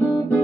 Música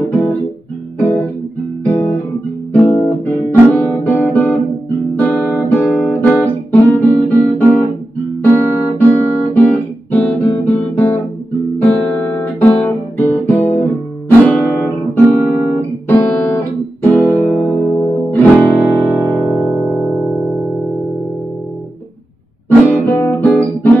Oke,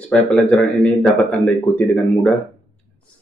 supaya pelajaran ini dapat Anda ikuti dengan mudah,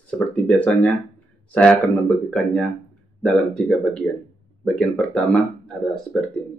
seperti biasanya, saya akan membagikannya dalam tiga bagian. Bagian pertama adalah seperti ini.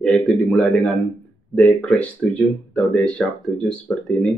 Yaitu dimulai dengan D crash 7 atau D sharp 7 seperti ini.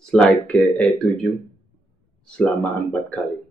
Slide ke E7 selama empat kali.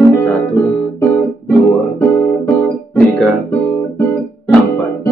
Satu, dua, tiga, empat.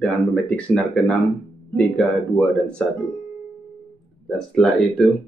Dengan memetik senar ke-6, 3, 2, dan 1. Dan setelah itu,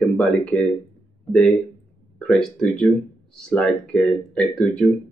kembali ke D crash 7, slide ke E7,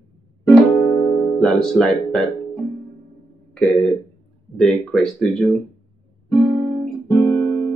lalu slide back ke D crash 7,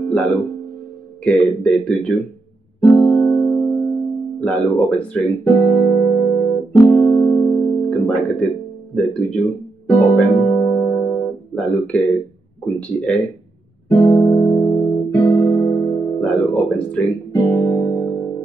lalu ke D7, lalu open string, kembali ke D7, open, lalu ke kunci E, lalu open string,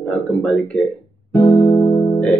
lalu kembali ke E.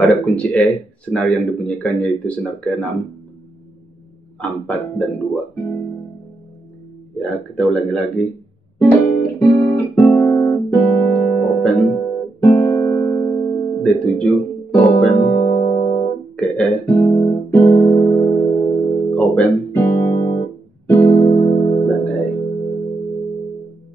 Pada kunci E, senar yang dibunyikan yaitu senar ke-6, 4, dan 2. Ya, kita ulangi lagi. Open, D7, open, E, open, dan E.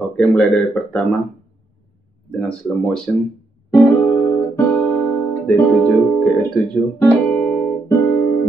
Oke, mulai dari pertama dengan slow motion. D7 ke E7, 2,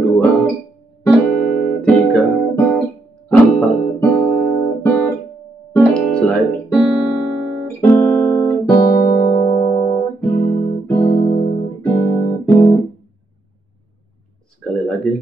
Lagi.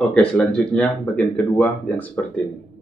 Oke, selanjutnya bagian kedua yang seperti ini.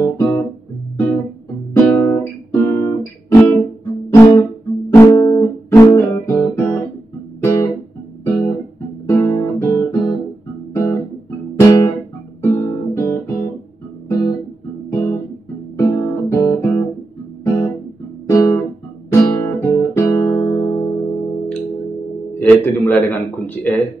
Kunci E.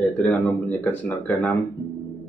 Yaitu dengan membunyikan senar ke-6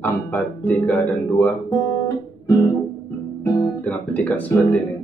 4, 3, dan 2 dengan petikan seperti ini.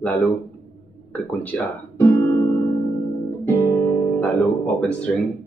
Lalu ke kunci A. Lalu open string.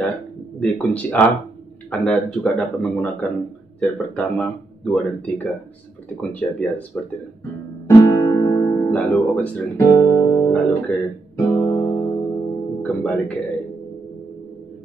Ya di kunci A Anda juga dapat menggunakan jari pertama, dua dan tiga seperti kunci biasa seperti ini lalu open string lalu ke kembali ke E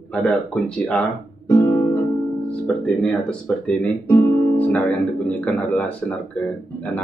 pada kunci A seperti ini atau seperti ini senar yang dibunyikan adalah senar ke 6 4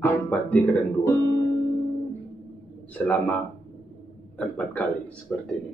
3 dan 2 selama empat kali seperti ini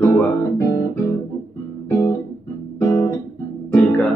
dua. Tiga.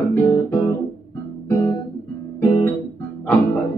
Empat.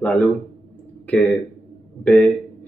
Lalu ke B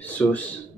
sus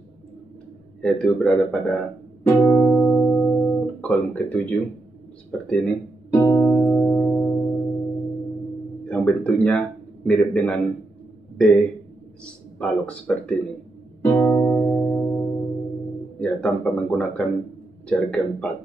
yaitu berada pada kolom ketujuh seperti ini. Yang bentuknya mirip dengan B balok seperti ini ya tanpa menggunakan jari keempat.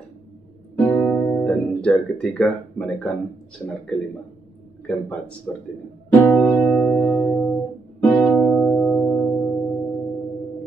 Dan jari ketiga menekan senar kelima. Keempat seperti ini.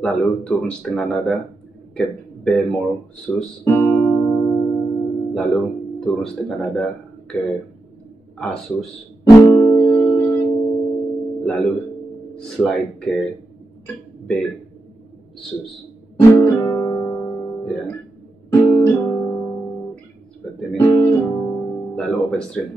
Lalu turun setengah nada ke bemol sus. Lalu turun setengah nada ke A sus. Lalu slide ke B sus ya. Seperti ini. Lalu open string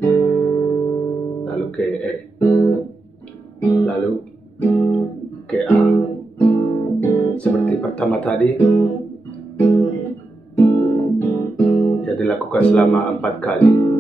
lalu ke E. Lalu ke A. Seperti pertama tadi. Ya dilakukan selama empat kali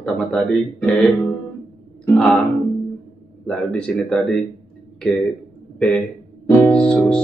pertama tadi E A. Lalu di sini tadi ke B sus.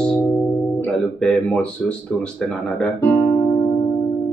Lalu B mol sus turun setengah nada.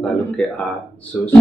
Lalu ke A sus.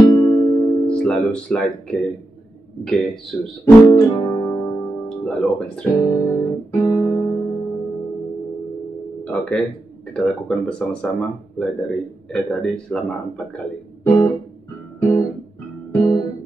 Selalu slide ke G sus. Lalu open string oke kita lakukan bersama-sama mulai dari E tadi selama empat kali.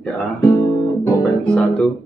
Ya satu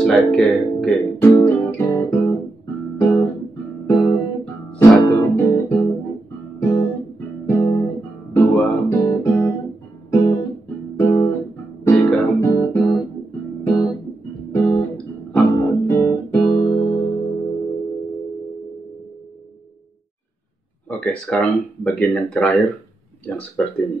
Oke, sekarang bagian yang terakhir yang seperti ini.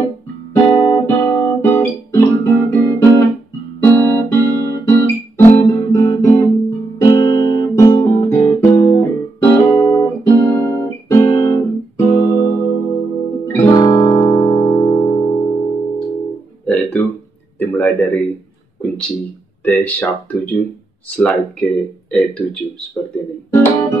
Yaitu dimulai dari kunci D sharp 7 slide ke E7 seperti ini.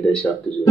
D sharp 7.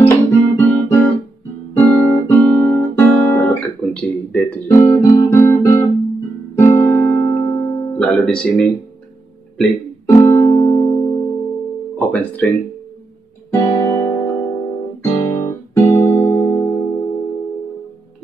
Lalu ke kunci D7. Lalu di sini klik open string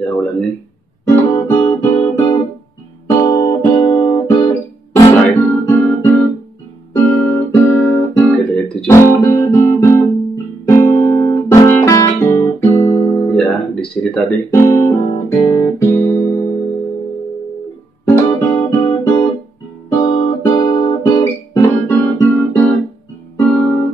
ya ulangi tadi.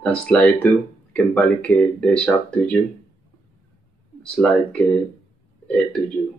Dan setelah itu kembali ke D sharp 7 slide ke E7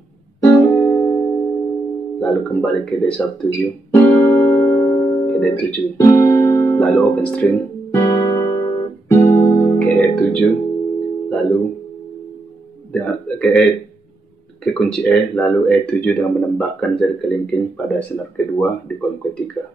lalu kembali ke D sharp 7 ke D7 lalu open string. Ke E7 lalu ke E ke kunci E lalu E7 dengan menambahkan jari kelingking pada senar kedua di kolom ketiga